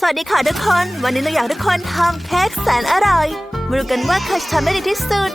สวัสดีค่ะทุกคน วันนี้เราอยากทุกคนทำเค้กแสนอร่อยมาดูกันว่าใครจะทำได้ดีที่สุด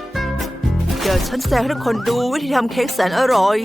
เดี๋ยวฉันแสดงให้ทุกคนดูวิธีทำเค้กแสนอร่อย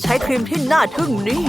ใช้ครีมที่น่าทึ่งนี้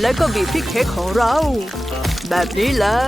แล้วก็บีบที่เค้กของเรา แบบนี้แหละ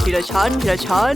ทีละชั้นทีละชั้น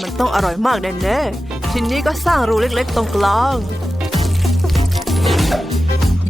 มันต้องอร่อยมากแน่ๆทีนี้ก็สร้างรูเล็กๆ ตรงกลาง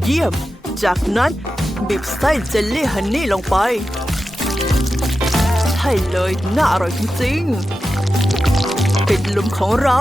เยี่ยม จากนั้นบีบไส้เจลลี่ฮันนี่ลงไป ช่เลย น่าอร่อยจริงๆ ปิดลุมของเรา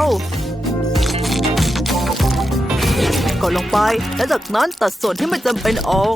กดลงไปแล้วจากนั้นตัดส่วนที่ไม่จำเป็นออก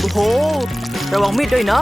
โอ้โห ระวังมีดด้วยนะ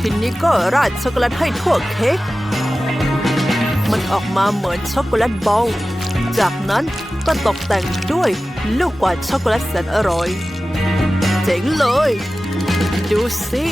ทีนี้ก็ราดช็อกโกแลตให้ทั่วเค้ก มันออกมาเหมือนช็อกโกแลตบอล จากนั้นก็ตกแต่งด้วยลูกกวาดช็อกโกแลตแสนอร่อย เจ๋งเลย ดูสิ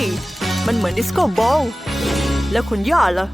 มันเหมือนดิสโก้บอล แล้วคุณย่าล่ะ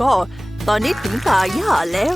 ก็ตอนนี้ถึงตาย่าแล้ว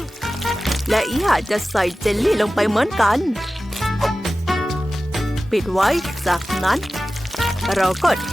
และย่าจะใส่เจลลี่ลงไปเหมือนกัน ปิดไว้จากนั้น เราก็เท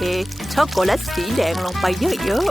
ช็อกโกแลตสีแดงลงไปเยอะ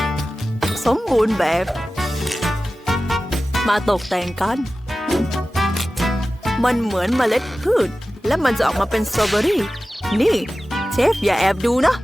ๆ สมบูรณ์แบบ มาตกแต่งกัน มันเหมือนเมล็ดพืช และมันจะออกมาเป็นสตรอเบอรี่ นี่ เชฟอย่าแอบดูนะ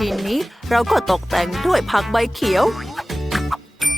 ทีนี้เราก็ตกแต่งด้วยผักใบเขียว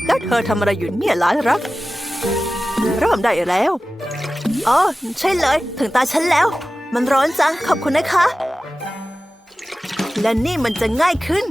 แล้วเธอทำอะไรอยู่เนี่ยหลานรัก เริ่มได้แล้ว อ๋อ ใช่เลย ถึงตาฉันแล้ว มันร้อนจัง ขอบคุณนะคะ และนี่มันจะง่ายขึ้น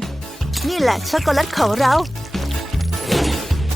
นี่แหละช็อกโกแลตของเรา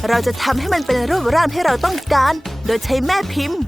เราจะทำให้มันเป็นรูปร่างที่เราต้องการ โดยใช้แม่พิมพ์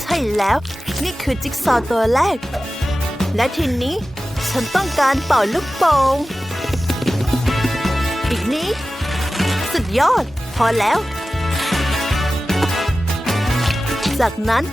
ใช่แล้ว นี่คือจิ๊กซอว์ตัวแรก และทีนี้ ฉันต้องการเป่าลูกโป่งอีกนี้สุดยอด พอแล้ว จากนั้น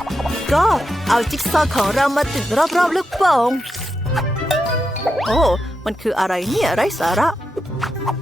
ก็เอาจิ๊กซอว์ของเรามาติดรอบๆลูกโป่งโอ้มันคืออะไรเนี่ยไร้สาระ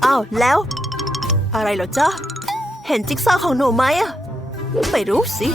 อ้าวแล้ว อะไรเหรอจ๊ะ เห็นจิ๊กซอว์ของหนูไหมอะไม่รู้สิ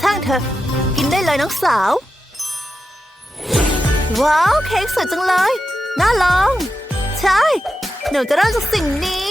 ช่างเถอะกินได้เลยน้องสาว ว้าว เค้กสวยจังเลย น่าลอง ใช่ หนูจะเริ่มจากสิ่งนี้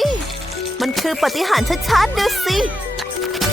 มันคือปฏิหารชัดๆดูสิ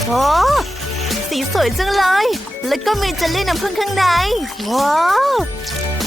โอ้สีสวยจังเลย แล้วก็มีเจลลี่น้ำผึ้งข้างใน ว้าว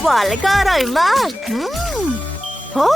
หวานและก็อร่อยมากอืมโอ้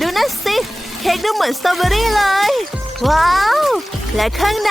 ดูนั่นสิ เค้กดูเหมือนสตรอเบอรี่เลย ว้าว และข้างใน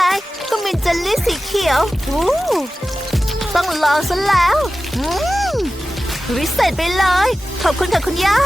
ก็มีเจลลี่สีเขียวอู้ต้องลองซะแล้วอืม วิเศษไปเลย ขอบคุณค่ะคุณย่า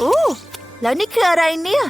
อู้แล้วนี่คืออะไรเนี่ย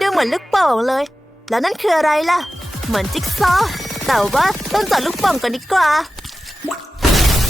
ดูเหมือนลูกโป่งเลย แล้วนั่นคืออะไรล่ะ เหมือนจิ๊กซอว์แต่ว่าต้องจัดลูกโป่งก่อนดีกว่า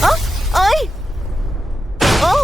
เอ้อเอ้ยโอ้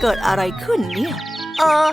เกิดอะไรขึ้นเนี่ยเออ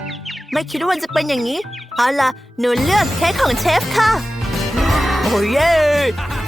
ไม่คิดว่ามันจะเป็นอย่างนี้เอาล่ะหนูเลือกเค้กของเชฟค่ะ โอ้เย่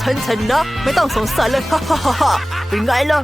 ฉันชนะไม่ต้องสงสัยเลยฮ่าฮ่าฮ่าเป็นไงล่ะ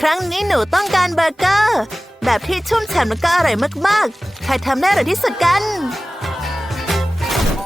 ครั้งนี้หนูต้องการเบอร์เกอร์ แบบที่ชุ่มฉ่ำและก็อร่อยมากๆ ใครทำได้อร่อยที่สุดกัน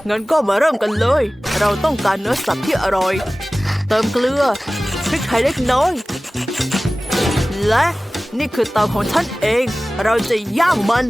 งั้นก็มาเริ่มกันเลย เราต้องการเนื้อสัตว์ที่อร่อย เติมเกลือพริกไทยเล็กน้อย และนี่คือเตาของฉันเอง เราจะย่างมัน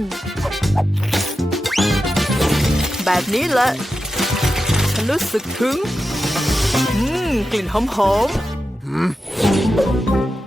แบบนี้แหละ ฉันรู้สึกถึง อืม กลิ่นหอมๆ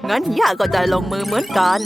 งั้นย่าก็จะลงมือเหมือนกัน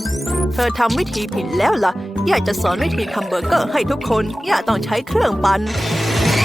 เธอทำวิธีผิดแล้วล่ะ ย่าจะสอนวิธีทำเบอร์เกอร์ให้ทุกคน ย่าต้องใช้เครื่องปัน่น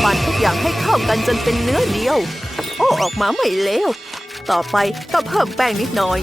ปั่นทุกอย่างให้เข้ากันจนเป็นเนื้อเดียว โอ้ออกมาไม่เลว ต่อไปก็เพิ่มแป้งนิดหน่อย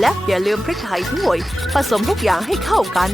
และอย่าลืมพริกไทยด้วย ผสมทุกอย่างให้เข้ากัน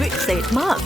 วิเศษมาก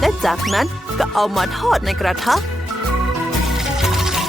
และจากนั้นก็เอามาทอดในกระทะ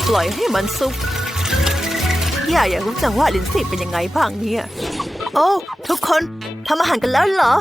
ปล่อยให้มันสุก อย่าอยากรู้จังว่าลินซี่เป็นยังไงบ้างเนี่ย โอ้ทุกคนทำอาหารกันแล้วเหรอ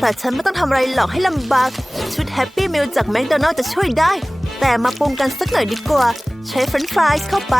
แต่ฉันไม่ต้องทำอะไรหรอกให้ลำบาก ชุดแฮปปี้มิลจากแมคโดนัลล์จะช่วยได้ แต่มาปรุงกันสักหน่อยดีกว่า ใช้เฟรนช์ฟรายส์เข้าไป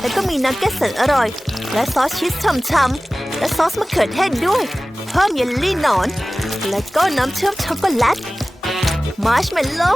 แล้วก็มีนักเก็ตแสนอร่อย และซอสชีสฉ่ำๆและซอสมะเขือเทศด้วย เพิ่มเยลลี่หนอน และก็น้ำเชื่อมช็อกโกแลตมาร์ชเมลโล่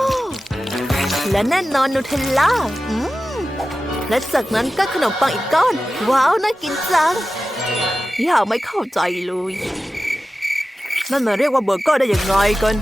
และแน่นอนนูเทลล่าอื และจากนั้นก็ขนมปังอีกก้อน ว้าว น่ากินจังย่าไม่เข้าใจเลยนั่นมันเรียกว่าเบอร์เกอร์ได้อยังไงกัน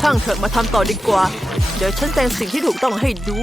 ช่างเถอะมาทำต่อดีกว่า เดี๋ยวฉันแต่งสิ่งที่ถูกต้องให้ดู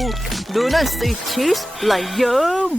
ดูนั่นสิชีสไหลเยิ้ม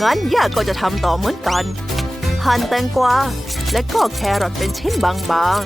งั้นย่าก็จะทำต่อเหมือนกัน หั่นแตงกวาและก็แครอทเป็นชิ้นบาง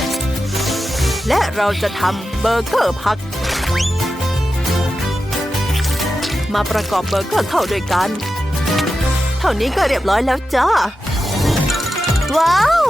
ๆ และเราจะทำเบอร์เกอร์ผัก มาประกอบเบอร์เกอร์เข้าด้วยกัน เท่านี้ก็เรียบร้อยแล้วจ้า ว้าว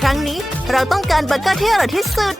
ครั้งนี้เราต้องการเบอร์เกอร์ที่อร่อยที่สุด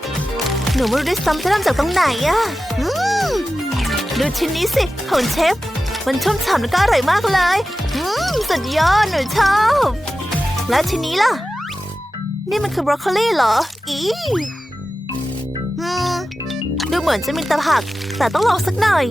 หนูไม่รู้ด้วยซ้ำจะเริ่มจากตรงไหนอะอืมดูชิ้นนี้สิของเชฟ มันชุ่มฉ่ำแล้วก็อร่อยมากเลย อืม สุดยอดหนูชอบ แล้วชิ้นนี้ล่ะ นี่มันคือบรอกโคลีเหรอ อีอืม ดูเหมือนจะมีแต่ผัก แต่ต้องลองสักหน่อย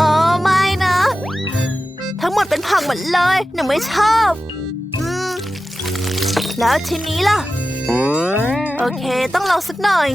อ๋อไม่นะ ทั้งหมดเป็นผักหมดเลยหนูไม่ชอบอืมแล้วชิ้นนี้ล่ะ โอเค ต้องลองสักหน่อย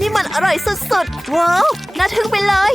นี่มันอร่อยสุดๆ ว้าว น่าทึ่งไปเลย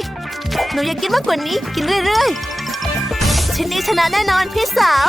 หนูอยากกินมากกว่านี้กินเรื่อยๆ ชิ้นนี้ชนะแน่นอนพี่สาว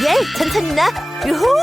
เย้ ฉันชนะยูฮู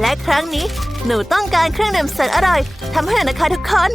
และครั้งนี้หนูต้องการเครื่องดื่มแสนอร่อยทำให้หน่อยนะคะทุกคน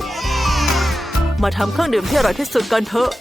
มาทำเครื่องดื่มที่อร่อยที่สุดกันเถอะ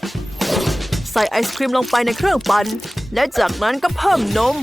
ใส่ไอศครีมลงไปในเครื่องปั่นและจากนั้นก็เพิ่มนม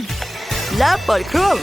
และเปิดเครื่อง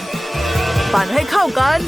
ปั่นให้เข้ากัน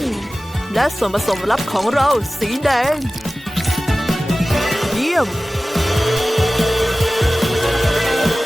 และส่วนผสมลับของเราสีแดง เยี่ยม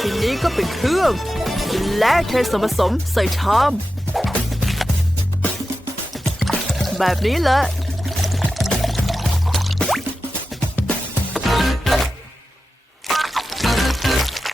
ทีนี้ก็เป็นเครื่อง และเทส่วนผสมใส่ชาม แบบนี้แหละ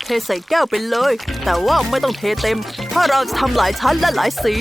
เทใส่แก้วไปเลย แต่ว่าไม่ต้องเทเต็มเพราะเราจะทำหลายชั้นและหลายสี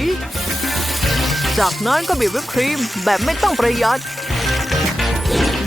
จากนั้นก็บีบวิปครีมแบบไม่ต้องประหยัด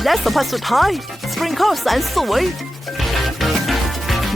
และสัมผัสสุดท้าย สปริงเกิลแสนสวย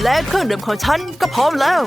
และเครื่องดื่มของฉันก็พร้อมแล้ว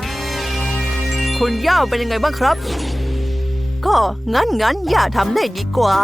คุณย่าเป็นยังไงบ้างครับ ก็งั้นงั้นย่าทำได้ดีกว่า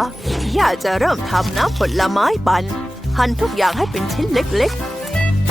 ย่าจะเริ่มทำน้ำผลไม้ปั่นหั่นทุกอย่างให้เป็นชิ้นเล็ก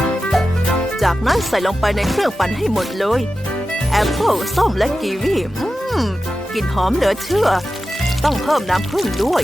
ๆ จากนั้นใส่ลงไปในเครื่องปั่นให้หมดเลย แอปเปิลส้มและกีวีอืมกลิ่นหอมเหลือเชื่อ ต้องเพิ่มน้ำผึ้งด้วย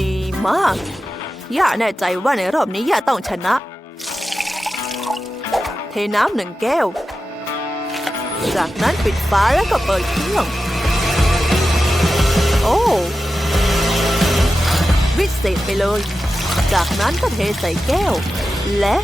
ดีมาก ย่าแน่ใจว่าในรอบนี้ย่าต้องชนะ เทน้ำหนึ่งแก้ว จากนั้นปิดฝาแล้วก็เปิดเครื่อง อ้วิเศษไปเลย จากนั้นก็เทใส่แก้ว และ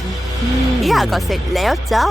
ย่าก็เสร็จแล้วจ้า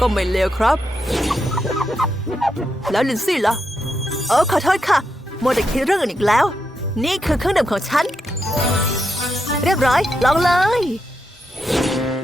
ก็ไม่เลวครับ แล้วลินซี่ล่ะ เออขอโทษค่ะโมวแต่คิดเรื่องอื่นอีกแล้ว นี่คือเครื่องดื่มของฉัน เรียบร้อย ลองเลย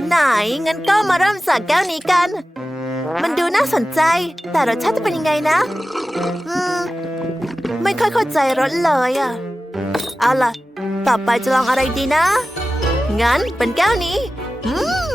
ไหน งั้นก็มาเริ่มจากแก้วนี้กัน มันดูน่าสนใจ แต่รสชาติจะเป็นยังไงนะ อืม ไม่ค่อยเข้าใจรสเลยอะเอาล่ะ ต่อไปจะลองอะไรดีนะ งั้นเป็นแก้วนี้ อืม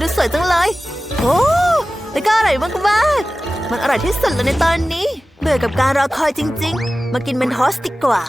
ดูสวยจังเลย โอ้แล้วก็อร่อยมากๆมันอร่อยที่สุดเลยในตอนนี้ เบื่อกับการรอคอยจริง ๆ มากินเป็นฮอสดีกว่า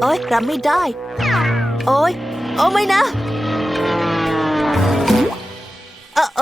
โอ๊ยรับไม่ได้ โอ๊ยโอ้ไม่นะเออโอ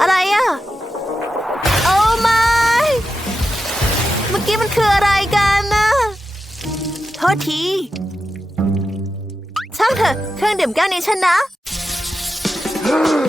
อะไรอะ เมื่อกี้มันคืออะไรกันนะโทษทีช่างเถอะเครื่องดื่มแก้วนี้ชนนะ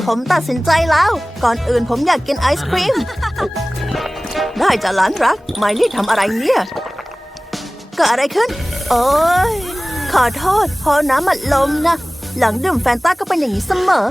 ผมตัดสินใจแล้ว ก่อนอื่นผมอยากกินไอศครีม ได้จ้ะหลานรัก ไมลี่ทำอะไรเนี่ย เกิดอะไรขึ้น โอ้ยขอโทษพอน้ำมันลมนะ หลังดื่มแฟนต้าก็เป็นอย่างนี้เสมอ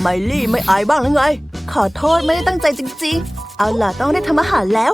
ไมลี่ไม่อายบ้างหรือไง ขอโทษไม่ได้ตั้งใจจริงๆ เอาล่ะต้องได้ทำอาหารแล้ว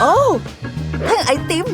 โอ้แท่งไอติม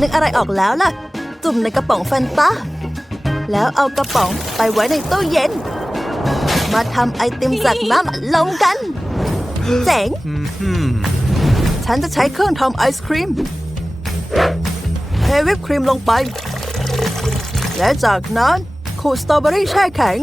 นึกอะไรออกแล้วล่ะ จุ่มในกระป๋องแฟนตา แล้วเอากระป๋องไปไว้ในตู้เย็น มาทำไอติมจากน้ำลมกัน เจ๋ง ฉันจะใช้เครื่องทำไอศครีมเทวิปครีมลงไป และจากนั้นขูดสตรอเบอรี่แช่แข็ง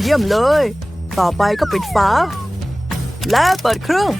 เยี่ยมเลย ต่อไปก็ปิดฝา และเปิดเครื่อง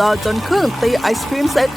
รอจนเครื่องตีไอศครีมเสร็จ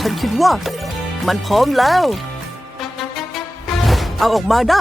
ฉันคิดว่า มันพร้อมแล้ว เอาออกมาได้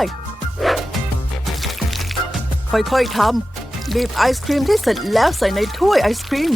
ค่อยๆทำบีบไอศครีมที่เสร็จแล้วใส่ในถ้วยไอศครีม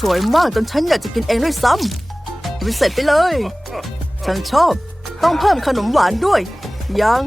สวยมากจนฉันอยากจะกินเองด้วยซ้ำวิเศษไปเลย ฉันชอบต้องเพิ่มขนมหวานด้วย ยัง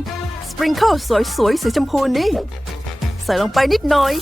ปริงเกิลสวยๆสีชมพูนี่ ใส่ลงไปนิดหน่อย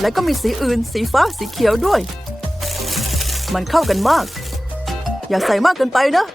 แล้วก็มีสีอื่น สีฟ้าสีเขียวด้วย มันเข้ากันมาก อย่าใส่มากเกินไปนะ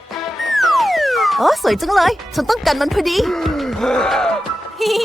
อ๋อสวยจังเลย ฉันต้องการมันพอดี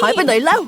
หายไปไหนแล้ว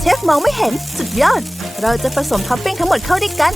เชฟมองไม่เห็นสุดยอด เราจะผสมท็อปปิ้งทั้งหมดเข้าด้วยกัน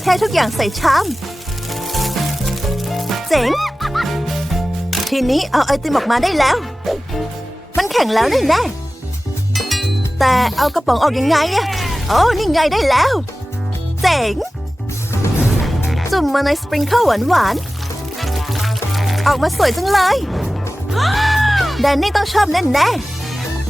เททุกอย่างใส่ชาม เจ๋ง ทีนี้เอาไอติมออกมาได้แล้ว มันแข็งแล้วแน่แน่ๆแต่เอากระป๋องออกยังไงอะโอ้นี่ไงได้แล้ว เจ๋ง จุ่มมาในสปริงเกิลหวานหวานๆออกมาสวยจังเลย แดนนี่ต้องชอบแน่แน่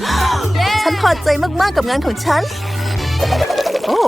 ๆฉันพอใจมากๆกับงานของฉัน โอ้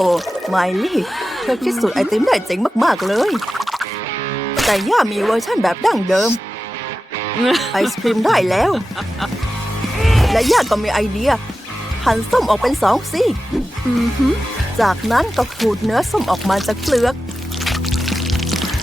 ไมลี่ เธอคิดสูตรไอติมได้เจ๋งมากๆเลย แต่ย่ามีเวอร์ชั่นแบบดั้งเดิม ไอศครีมได้แล้ว และย่าก็มีไอเดีย หั่นส้มออกเป็นสองซี่จากนั้นก็ขูดเนื้อส้มออกมาจากเปลือก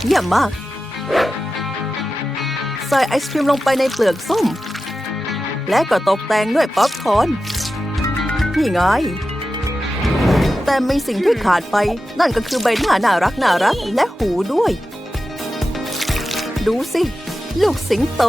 เยี่ยมมาก ใส่ไอศครีมลงไปในเปลือกส้ม และก็ตกแต่งด้วยป๊อปคอร์นนี่ไง แต่มีสิ่งที่ขาดไป นั่นก็คือใบหน้าน่ารักน่ารักและหูด้วย ดูสิ ลูกสิงโต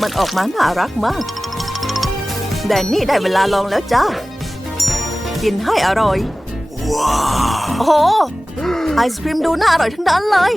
มันออกมาน่ารักมาก แดนนี่ได้เวลาลองแล้วจ้า กินให้อร่อยโอ้โหไอศครีมดูน่าอร่อยทั้งนั้นเลย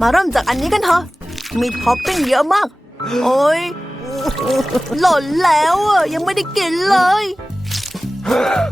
มาเริ่มจากอันนี้กันเถอะ มีท็อปปิ้งเยอะมาก โอ้ยหล่นแล้วอะยังไม่ได้กินเลย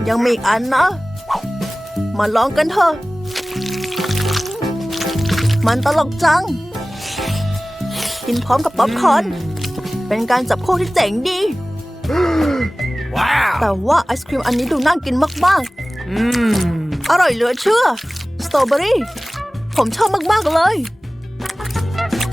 ยังมีอีกอันนะ มาลองกันเถอะ มันตลกจัง กินพร้อมกับป๊อปคอร์นเป็นการจับคู่ที่เจ๋งดี แต่ว่าไอศครีมอันนี้ดูน่ากินมากๆอร่อยเหลือเชื่อ สตรอเบอรี่ ผมชอบมากๆเลย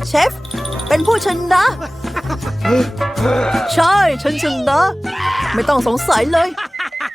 เชฟ เป็นผู้ชนะ ใช่ ฉันชนะ ไม่ต้องสงสัยเลย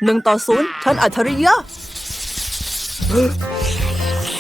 หนึ่งต่อศูนย์ฉันอัจฉริยะ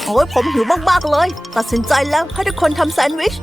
โอ้ยผมหิวมาก ๆ เลย ตัดสินใจแล้วให้ทุกคนทำแซนด์วิช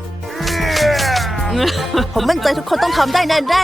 ผมมั่นใจทุกคนต้องทำได้แน่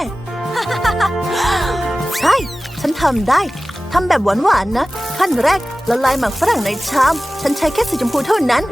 ๆใช่ ฉันทำได้ทำแบบหวานๆนะ ขั้นแรกละลายหมักฝรั่งในชาม ฉันใช้แค่สีชมพูเท่านั้น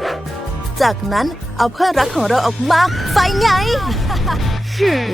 จากนั้นเอาเพื่อนรักของเราออกมาไฟไง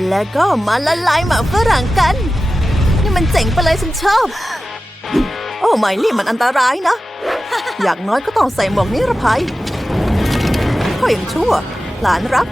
แล้วก็มาละลายหมักฝรั่งกัน นี่มันเจ๋งไปเลยฉันชอบ โอ้ไม่ลี่มันอันตรายนะ อย่างน้อยก็ต้องใส่หมวกนิรภัยก็ยังชั่ว หลานรัก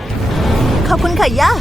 ขอบคุณค่ะย่า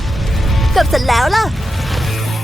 เกือบเสร็จแล้วล่ะ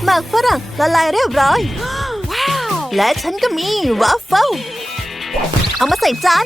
หมากฝรั่งละลายเรียบร้อย และฉันก็มีวัฟเฟิลเอามาใส่จาน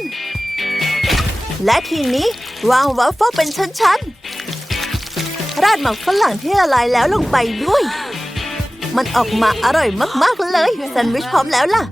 และทีนี้วางวัฟเฟิลเป็นชั้นๆ ราดหมักฝรั่งที่ละลายแล้วลงไปด้วย มันออกมาอร่อยมากๆเลยแซนด์วิชพร้อมแล้วล่ะ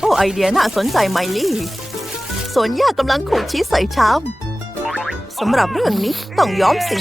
โอ้ไอเดียน่าสนใจไมลี่ส่วนย่ากำลังขูดชีสใส่ชามสำหรับเรื่องนี้ต้องย้อมสี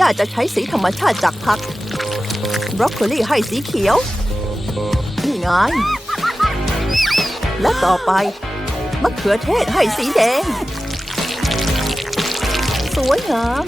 ย่าจะใช้สีธรรมชาติจากผัก บรอกโคลีให้สีเขียว นี่ไง และต่อไป มะเขือเทศให้สีแดง สวยงาม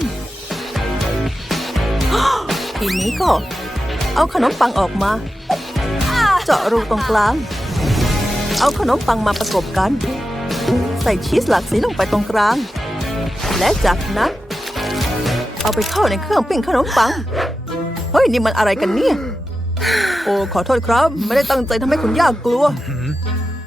ทีนี้ก็ เอาขนมปังออกมา เจาะรูตรงกลาง เอาขนมปังมาประกบกัน ใส่ชีสหลากสีลงไปตรงกลาง และจากนั้น เอาไปเข้าในเครื่องปิ้งขนมปัง เฮ้ย นี่มันอะไรกันเนี่ย โอ้ขอโทษครับ ไม่ได้ตั้งใจทำให้คุณย่ากลัว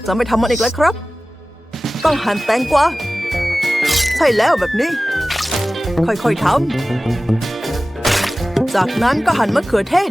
จะไม่ทำมันอีกแล้วครับ ต้องหั่นแตงกวาใช่แล้วแบบนี้ ค่อยๆทำจากนั้นก็หั่นมะเขือเทศ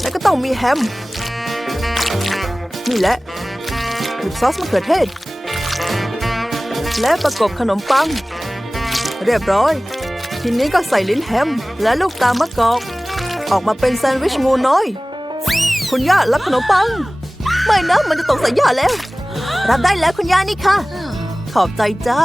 แล้วก็ต้องมีแฮม นี่แหละบีบซอสมะเขือเทศ และประกบขนมปัง เรียบร้อย ทีนี้ก็ใส่ลิ้นแฮม และลูกตาลมะกอก ออกมาเป็นแซนด์วิชงูน้อย คุณย่ารับขนมปัง ไม่นะมันจะตกใส่ย่าแล้ว รับได้แล้วคุณย่านี่ค่ะ ขอบใจจ้า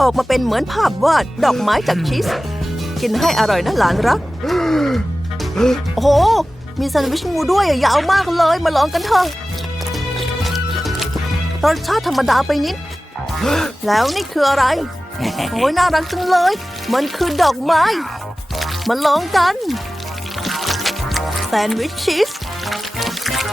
ออกมาเป็นเหมือนภาพวาดดอกไม้จากชีส กินให้อร่อยนะหลานรัก โอ้โห มีแซนด์วิชงูด้วยอะยาวมากเลยมาลองกันเถอะรสชาติธรรมดาไปนิด แล้วนี่คืออะไร โอ้ยน่ารักจังเลย มันคือดอกไม้ มาลองกัน แซนด์วิชชีส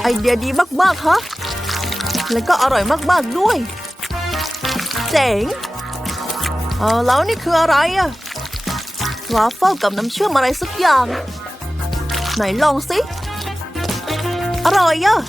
ไอเดียดีมาก ๆ ฮะ แล้วก็อร่อยมาก ๆ ด้วย เจ๋ง เออแล้วนี่คืออะไรอะวาฟเฟิลกับน้ำเชื่อมอะไรสักอย่าง ไหนลองสิ อร่อยอะ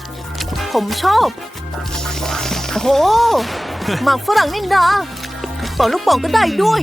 ผมชอบ โอ้โหหมากฝรั่งนี่นา เป่าลูกโป่องก็ได้ด้วย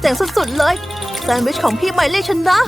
เจ๋งสุดๆเลยแซนด์วิชของพี่ไมเล่ชนะ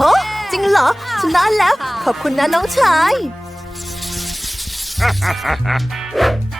ฮ้จริงเหรอชนะแล้ว ขอบคุณนะน้องชาย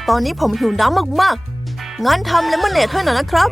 ตอนนี้ผมหิวน้ำมากๆ งั้นทำเลมอนเนดให้หน่อยนะครับ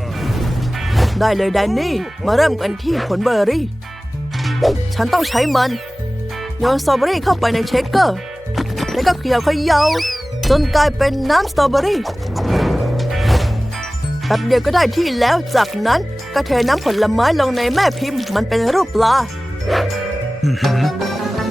ได้เลยแดนนี่ มาเริ่มกันที่ผลเบอร์รี่ ฉันต้องใช้มันโยนสตรอเบอรี่เข้าไปในเชคเกอร์ แล้วก็เขย่าเขย่าจนกลายเป็นน้ำสตรอเบอรี่ แป๊บเดียวก็ได้ที่แล้ว จากนั้นก็เทน้ำผลไม้ลงในแม่พิมพ์ มันเป็นรูปปลา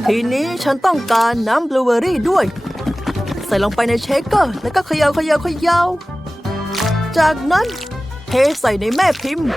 ทีนี้ฉันต้องการน้ำบลูเบอร์รี่ด้วย ใส่ลงไปในเชคเกอร์ แล้วก็เขย่าเขย่าเขย่าจากนั้นเทใส่ในแม่พิมพ์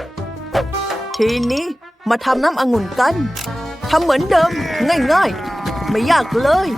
ทีนี้มาทำน้ำองุ่นกันทำเหมือนเดิม ง่ายๆ ไม่ยากเลย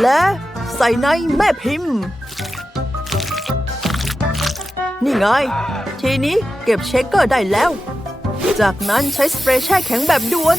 และใส่ในแม่พิมพ์ นี่ไง ทีนี้เก็บเชคเกอร์ได้แล้ว จากนั้นใช้สเปรย์แช่แข็งแบบด่วน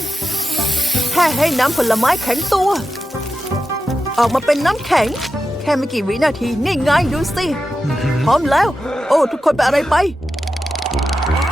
แค่ให้น้ำผลไม้แข็งตัว ออกมาเป็นน้ำแข็ง แค่ไม่กี่วินาทีนี่ไงดูสิ พร้อมแล้ว โอ้ ทุกคนไปอะไรไป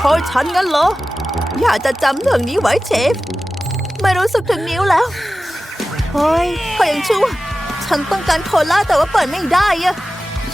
พอฉันงั้นเหรอ อยากจะจำเรื่องนี้ไว้เชฟ ไม่รู้สึกถึงนิ้วแล้วเฮ้ยขอยังชั่ว ฉันต้องการโคลาแต่ว่าเปิดไม่ได้อะ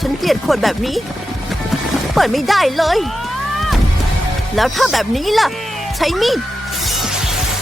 ฉันเกลียดขวดแบบนี้ ปิดไม่ได้เลย แล้วถ้าแบบนี้ล่ะ ใช้มีด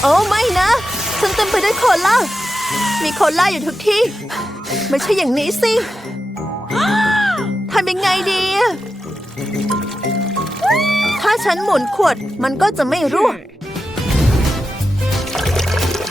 โอ้ไม่นะ ฉันเต็มไปด้วยโคล่า มีโคล่าอยู่ทุกที่ ไม่ใช่อย่างนี้สิทำยังไงดี ถ้าฉันหมุนขวดมันก็จะไม่รั่ว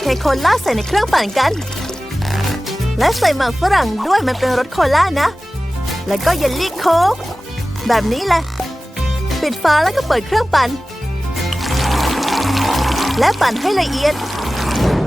เทโคล่าใส่ในเครื่องปั่นกัน และใส่หมากฝรั่งด้วยมันเป็นรสโคล่านะ แล้วก็เยลลี่โค้ก แบบนี้แหละ ปิดฝาแล้วก็เปิดเครื่องปั่น และปั่นให้ละเอียด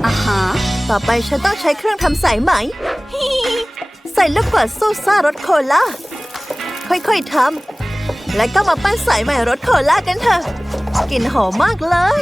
อ่าฮะต่อไปฉันต้องใช้เครื่องทำสายไหม ใส่ลูกกวาดซูซ่ารสโคลา ค่อยๆทำ และก็มาปั้นสายใหม่รสโคลากันเถอะ กลิ่นหอมมากเลย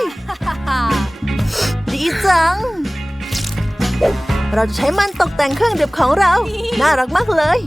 ดีจัง เราจะใช้มันตกแต่งเครื่องดื่มของเรา น่ารักมากเลย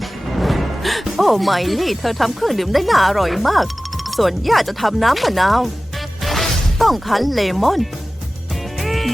โอ้ไมลี่เธอทำเครื่องดื่มได้น่าอร่อยมาก ส่วนย่าจะทำน้ำมะนาว ต้องคั้นเลมอน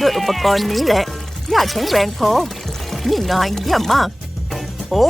ด้วยอุปกรณ์นี้แหละย่าแข็งแรงพอ นี่ไงเยี่ยมมาก โอ้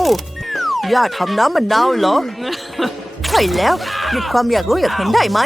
ย่าทำน้ำมะนาวเหรอ ใช่แล้ว หยุดความอยากรู้อยากเห็นได้ไหม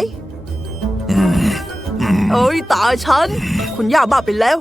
เอ้ยตาฉัน คุณย่าบ้าไปแล้ว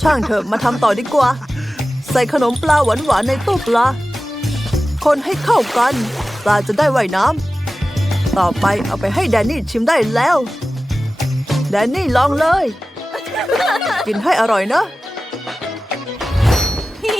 ช่างเถอะมาทำต่อดีกว่า ใส่ขนมปลาหวานๆในตู้ปลา คนให้เข้ากัน ปลาจะได้ว่ายน้ำต่อไปเอาไปให้แดนนี่ชิมได้แล้ว แดนนี่ลองเลย กินให้อร่อยนะ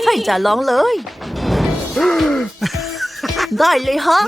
ให้จะลองเลย ได้เลยฮะ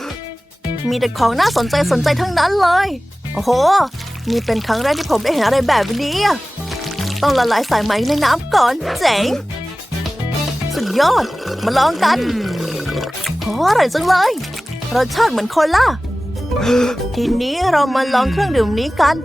มีแต่ของน่าสนใจสนใจทั้งนั้นเลย โอ้โห นี่เป็นครั้งแรกที่ผมได้เห็นอะไรแบบนี้ ต้องละลายสายไหมในน้ำก่อนเจ๋ง สุดยอด มาลองกัน โอ้อร่อยจังเลยรสชาติเหมือนโคลาทีนี้เรามาลองเครื่องดื่มนี้กัน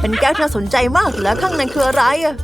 เป็นแก้วที่น่าสนใจมากแล้วข้างในคืออะไรอะ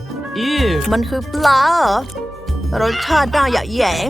Ew. มันคือปลาเหรอรสชาติน่าหยะแหยง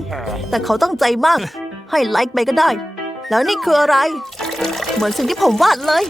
แต่เขาตั้งใจมาก ให้ไลค์ไปก็ได้ แล้วนี่คืออะไร เหมือนสิ่งที่ผมวาดเลย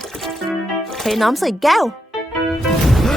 เทน้ำใส่แก้ว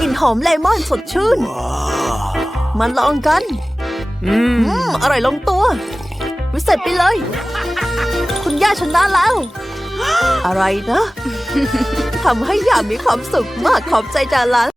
กลิ่นหอมเลมอนสดชื่นมาลองกัน อืมอร่อยลงตัว วิเศษไปเลย คุณย่าชนะแล้ว อะไรนะ ทำให้ย่ามีความสุขมากขอบใจจาร้าน